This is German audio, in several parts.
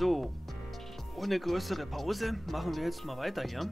So, ohne größere Pause machen wir jetzt mal weiter hier.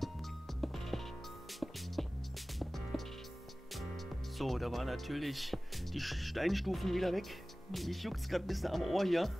So, da war natürlich die Steinstufen wieder weg. Ich juckt's gerade ein bisschen am Ohr hier.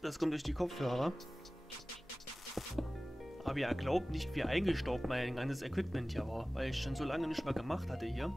Das kommt durch die Kopfhörer. Aber ihr glaubt nicht, wie eingestaubt mein ganzes Equipment hier war, weil ich schon so lange nicht mehr gemacht hatte hier.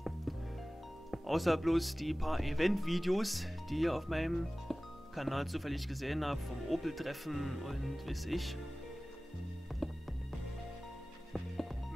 Außer bloß die paar Event-Videos, die ihr auf meinem Kanal zufällig gesehen habt, vom Opel-Treffen und weiß ich.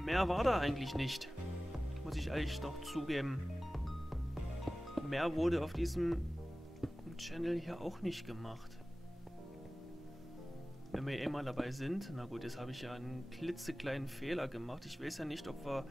Mehr war da eigentlich nicht. Muss ich ehrlich doch zugeben. Mehr wurde auf diesem Channel hier auch nicht gemacht. Wenn wir eh mal dabei sind, na gut, jetzt habe ich ja einen klitzekleinen Fehler gemacht. Ich weiß ja nicht, ob wir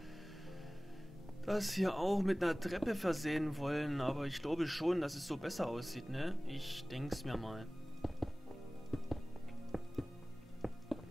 das hier auch mit einer Treppe versehen wollen, aber ich glaube schon, dass es so besser aussieht, ne? Ich denke es mir mal.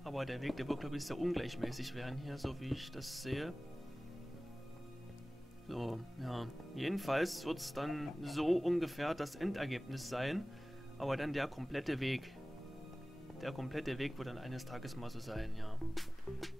Aber der Weg, der wird, glaube ich, sehr ungleichmäßig werden hier, so wie ich das sehe. So, ja. Jedenfalls wird es dann so ungefähr das Endergebnis sein, aber dann der komplette Weg. Der komplette Weg wird dann eines Tages mal so sein, ja.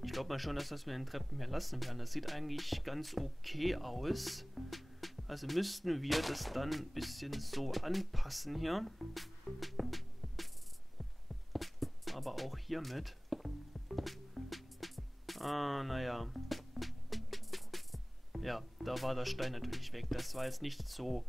Ich glaube mal schon, dass das wir den Treppen hier lassen werden. Das sieht eigentlich ganz okay aus. Also müssten wir das dann ein bisschen so anpassen hier. Aber auch hiermit. Ah, naja. Ja, da war der Stein natürlich weg. Das war jetzt nicht so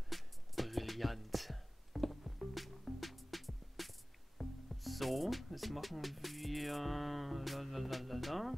brillant. So, jetzt machen wir... Lalalala.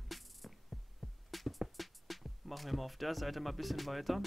Machen wir mal auf der Seite mal ein bisschen weiter.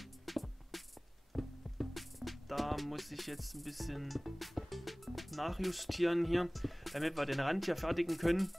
Da muss ich jetzt ein bisschen nachjustieren hier, damit wir den Rand hier fertigen können.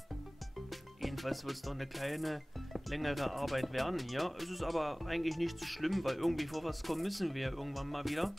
Jedenfalls wird es doch eine kleine, längere Arbeit werden hier. Es ist aber eigentlich nicht so schlimm, weil irgendwie vorwärts kommen müssen wir irgendwann mal wieder.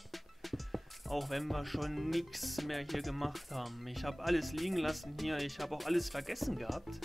Auch wenn wir schon nichts mehr hier gemacht haben. Ich habe alles liegen lassen hier. Ich habe auch alles vergessen gehabt.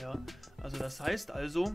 Ja, also das heißt also,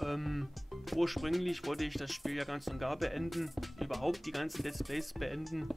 ähm, ursprünglich wollte ich das Spiel ja ganz und gar beenden. Überhaupt die ganzen Let's Plays beenden.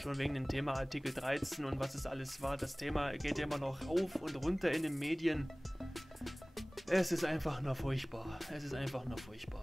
Schon wegen dem Thema Artikel 13 und was es alles war. Das Thema geht immer noch auf und runter in den Medien. Es ist einfach nur furchtbar. Es ist einfach nur furchtbar.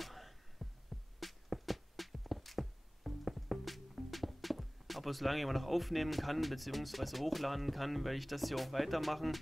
Aber solange ich immer noch aufnehmen kann, beziehungsweise hochladen kann, werde ich das hier auch weitermachen.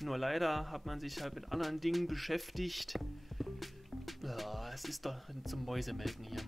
Nur leider hat man sich halt mit anderen Dingen beschäftigt. Es ist doch zum Mäusemelken hier.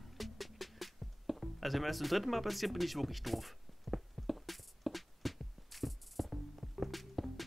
Also wenn mir das zum dritten Mal passiert, bin ich wirklich doof.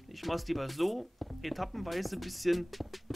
Ich mache es lieber so, etappenweise ein bisschen,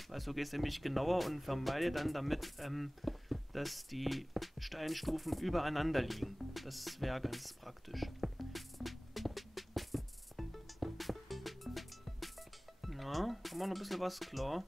also geht es nämlich genauer und vermeide dann damit, ähm, dass die Steinstufen übereinander liegen. Das wäre ganz praktisch. Na, haben wir noch ein bisschen was klar.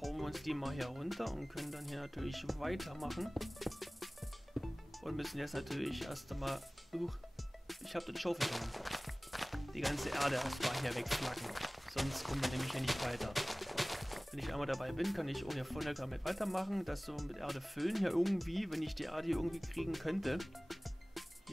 Hauen wir uns die mal hier runter und können dann hier natürlich weitermachen. Und müssen jetzt natürlich erst einmal... Uh, ich habe den Schaufel drin. Die ganze Erde erstmal hier wegflacken. Sonst kommen wir nämlich hier nicht weiter. Wenn ich einmal dabei bin, kann ich auch hier vorne damit weitermachen. Das so mit Erde füllen hier irgendwie, wenn ich die Erde hier irgendwie kriegen könnte.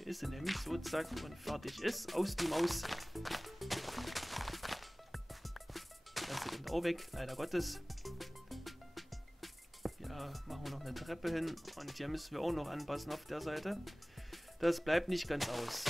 Ist sie nämlich so, zack, und fertig ist. Aus die Maus. Das sind auch weg, leider Gottes. Ja, machen wir noch eine Treppe hin. Und hier müssen wir auch noch anpassen auf der Seite. Das bleibt nicht ganz aus.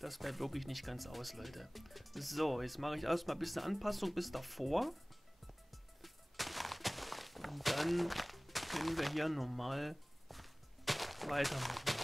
Das bleibt wirklich nicht ganz aus, Leute. So, jetzt mache ich erstmal ein bisschen Anpassung bis davor. Und dann können wir hier normal weitermachen.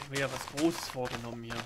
Ich mir ja was Großes vorgenommen hier.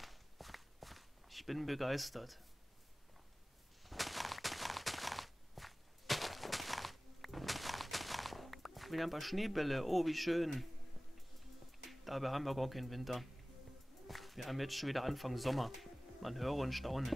Ich bin begeistert. Wieder ein paar Schneebälle. Oh, wie schön. Dabei haben wir gar keinen Winter. Wir haben jetzt schon wieder Anfang Sommer. Man höre und staune.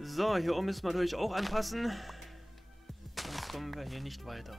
So, hier oben müssen wir natürlich auch anpassen. Sonst kommen wir hier nicht weiter.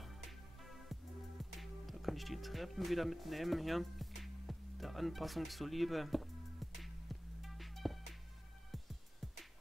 Ich die Treppen wieder mitnehmen hier. Der Anpassung zuliebe.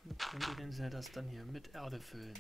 Und könnte den das dann hier mit Erde füllen.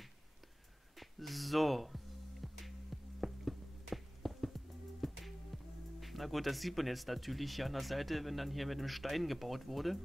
So. Na gut, das sieht man jetzt natürlich hier an der Seite, wenn dann hier mit einem Stein gebaut wurde.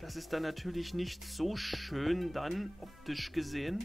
Das ist dann natürlich nicht so schön dann optisch gesehen.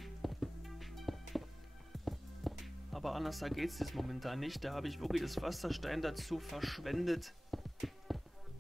Anders da geht es jetzt momentan nicht. Da habe ich wirklich das Wasserstein dazu verschwendet.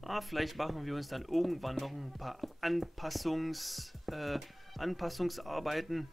Ah, vielleicht machen wir uns dann irgendwann noch ein paar Anpassungs, äh, Anpassungsarbeiten.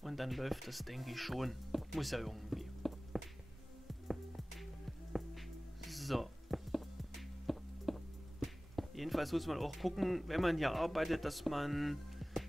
Und dann läuft das, denke ich, schon. Muss ja irgendwie. So. Jedenfalls muss man auch gucken, wenn man hier arbeitet, dass man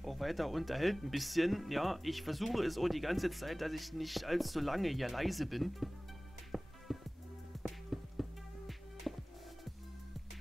auch weiter unterhält ein bisschen. Ja, ich versuche es auch die ganze Zeit, dass ich nicht allzu lange hier leise bin.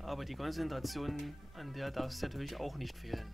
Aber die Konzentration, an der darf es natürlich auch nicht fehlen.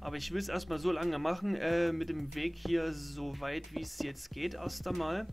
Aber ich will es erstmal so lange machen, äh, mit dem Weg hier so weit wie es jetzt geht erst einmal.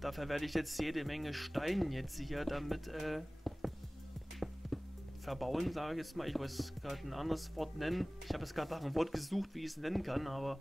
Dafür werde ich jetzt jede Menge Steine jetzt hier damit äh, verbauen, sage ich jetzt mal. Ich weiß gerade ein anderes Wort nennen. Ich habe jetzt gerade nach einem Wort gesucht, wie ich es nennen kann, aber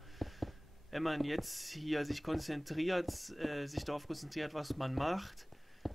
wenn man jetzt hier sich konzentriert, äh, sich darauf konzentriert, was man macht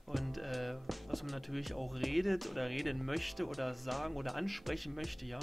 und äh, was man natürlich auch redet oder reden möchte oder sagen oder ansprechen möchte, ja,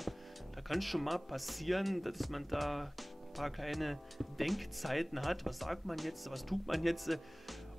da kann es schon mal passieren, dass man da ein paar kleine Denkzeiten hat. Was sagt man jetzt, was tut man jetzt?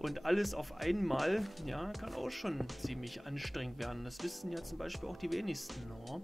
Und alles auf einmal, ja, kann auch schon ziemlich anstrengend werden. Das wissen ja zum Beispiel auch die wenigsten. No?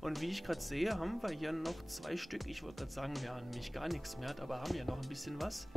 Und wie ich gerade sehe, haben wir hier noch zwei Stück. Ich wollte gerade sagen, wir haben nämlich gar nichts mehr, aber haben ja noch ein bisschen was.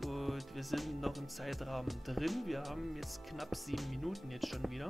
Gut, wir sind noch im Zeitrahmen drin. Wir haben jetzt knapp sieben Minuten jetzt schon wieder.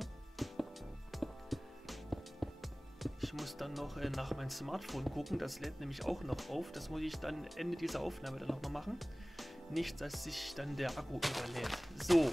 Ich muss dann noch äh, nach meinem Smartphone gucken. Das lädt nämlich auch noch auf. Das muss ich dann Ende dieser Aufnahme dann nochmal machen. Nicht, dass sich dann der Akku überlädt. So.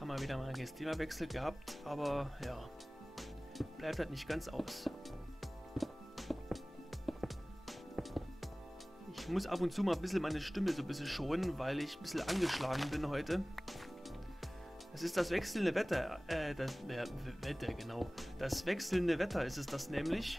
Haben wir wieder mal einen Themawechsel gehabt, aber ja. Bleibt halt nicht ganz aus. Ich muss ab und zu mal ein bisschen meine Stimme so ein bisschen schonen, weil ich ein bisschen angeschlagen bin heute. Es ist das wechselnde Wetter. Äh, das äh, Wetter, genau. Das wechselnde Wetter ist es das nämlich.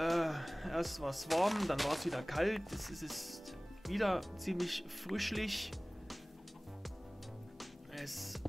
Äh, erst war es warm, dann war es wieder kalt. Es ist wieder ziemlich frischlich. Es,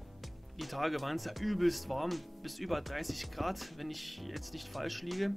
die Tage waren es ja übelst warm, bis über 30 Grad, wenn ich jetzt nicht falsch liege.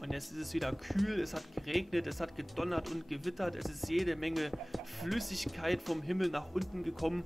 Und jetzt ist es wieder kühl, es hat geregnet, es hat gedonnert und gewittert, es ist jede Menge Flüssigkeit vom Himmel nach unten gekommen.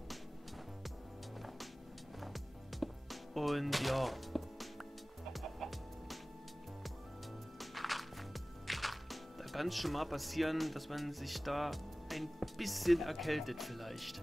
Und ja, kann es schon mal passieren, dass man sich da ein bisschen erkältet vielleicht.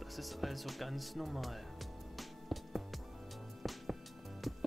Das ist also ganz normal.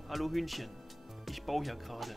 Hallo Hühnchen, ich baue ja gerade.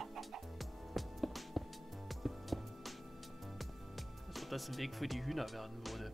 Als ob das ein Weg für die Hühner werden würde.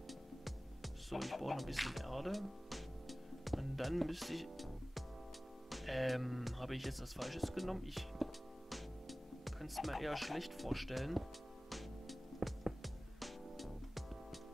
So, ich brauche noch ein bisschen Erde. Und dann müsste ich... Ähm, habe ich jetzt was Falsches genommen? Ich kann es mir eher schlecht vorstellen.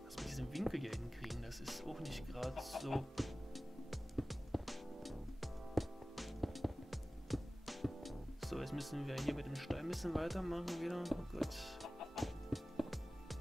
Dass wir diesen Winkel hier hinkriegen, das ist auch nicht gerade so... So, jetzt müssen wir hier mit dem Stein ein bisschen weitermachen wieder. Oh Gott.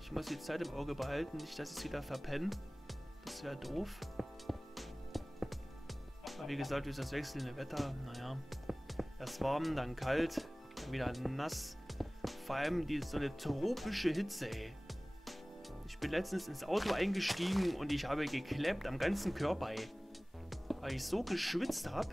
Ich muss die Zeit im Auge behalten, nicht dass ich es wieder verpenne. Das wäre doof. Aber wie gesagt, durch das wechselnde Wetter, naja, erst warm, dann kalt wieder nass. Vor allem die, so eine tropische Hitze, ey. Ich bin letztens ins Auto eingestiegen und ich habe geklebt am ganzen Körper, ey. Weil ich so geschwitzt habe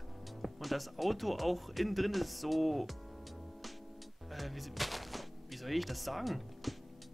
und das Auto auch innen drin ist so... Äh, wie, wie soll ich das sagen?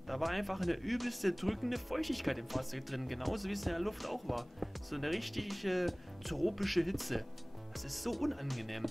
Da war einfach eine übelste drückende Feuchtigkeit im Fahrzeug drin, genauso wie es in der Luft auch war. So eine richtige tropische Hitze. Das ist so unangenehm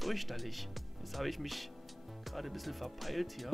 fürchterlich. Jetzt habe ich mich gerade ein bisschen verpeilt hier.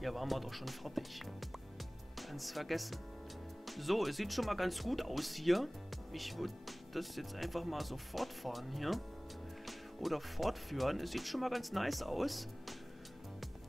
Hier waren wir doch schon fertig. Ganz vergessen. So, es sieht schon mal ganz gut aus hier. Ich würde das jetzt einfach mal so fortfahren hier. Oder fortführen. Es sieht schon mal ganz nice aus.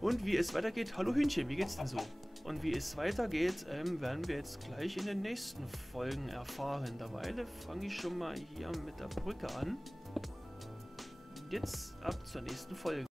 Und wie es weitergeht, hallo Hühnchen, wie geht's denn so? Und wie es weitergeht, ähm, werden wir jetzt gleich in den nächsten Folgen erfahren. Derweil fange ich schon mal hier mit der Brücke an jetzt ab zur nächsten Folge.